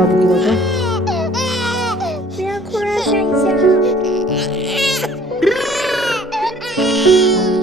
봐, 그거 봐. Música